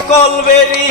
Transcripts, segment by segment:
শিকল বেরি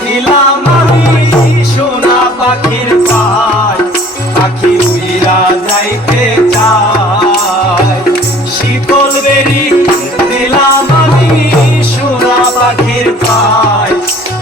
দিলাম আমি সোনা পাখির পায়। পাখি উইরা যাইতে চায়। শিকল বেরি দিলাম আমি সোনা পাখির পায়।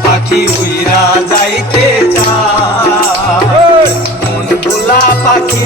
পাখি উইরা যাইতে চায়। মন ভোলা পাখি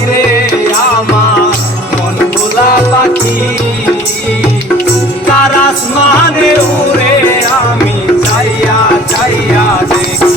চাইয়া চাইয়া দেখি।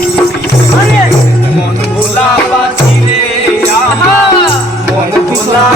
মন ভোলা পাখি রে মন ভোলা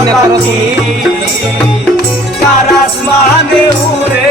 উড়ে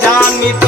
জানি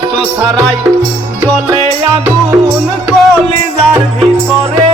কাষ্ট ছাড়াই জলে আগুন কলিজার ভিতরে।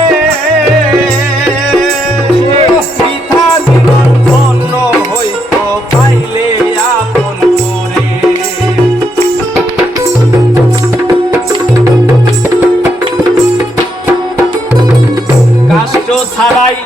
ছাড়াই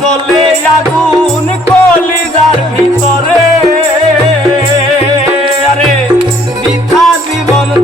জলে আগুন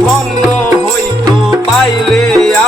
ধন্য হইতো, পাইলে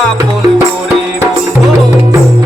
আপন করে বন্ধু।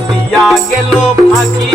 দিয়া গেল ফাঁকি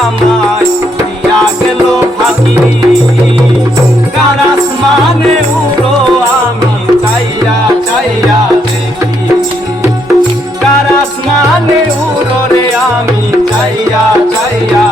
আমায়, দিয়া গেল ফাঁকি। কার আসমানে উড়ো আমি, চাইয়া চাইয়া দেখি। কার আসমানে উড়রে আমি, চাইয়া চাইয়া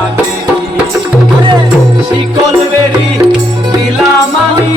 শিকল বেরি, দিলাম আমি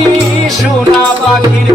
সোনা পাখির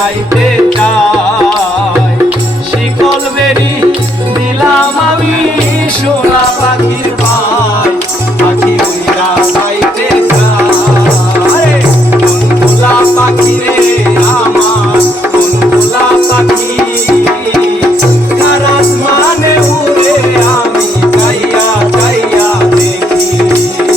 যাইতে চায়